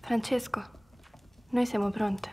Francesco, noi siamo pronte.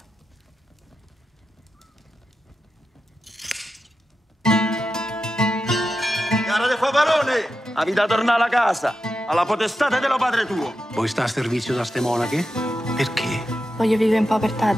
Cara de Favarone! A vita tornare a casa, alla potestà dello padre tuo. Vuoi sta a servizio da ste monache? Perché? Voglio vivere in povertà.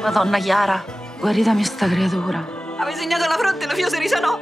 Madonna Chiara, guaritami sta creatura. Avevi segnato la fronte e la fiosa risanò.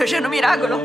Facendo un miracolo.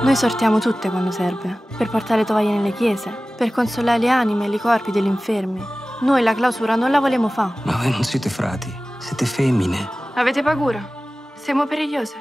Noi sortiamo tutte quando serve, per portare tovaglie nelle chiese, per consolare le anime e i corpi degli infermi. Noi la clausura non la volemo fare. Ma voi non siete frati, siete femmine. Avete paura? Siamo perigliose.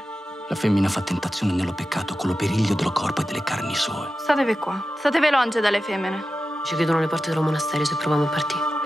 La femmina fa tentazione nello peccato con lo periglio dello corpo e delle carni sue. Statevi qua. Statevi longe dalle femmine. Ci chiudono le porte del monastero se proviamo a partire.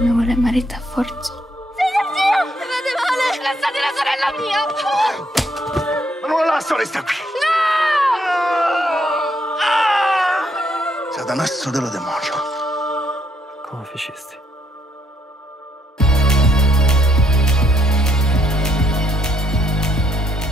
Mi vuole marito a forza. Ma non la lascio resta qui. No! Satanasso dello demonio. Come facesti?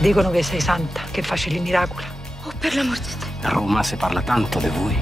Dicono che sei santa, che facevi miracoli. Oh, per l'amor di Dio. A Roma si parla tanto di voi.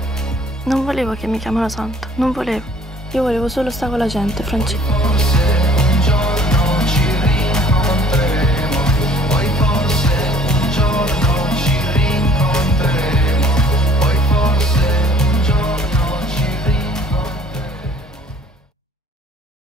Non volevo che mi chiamano santo. Non volevo. Io volevo solo stare con la gente, Francesco.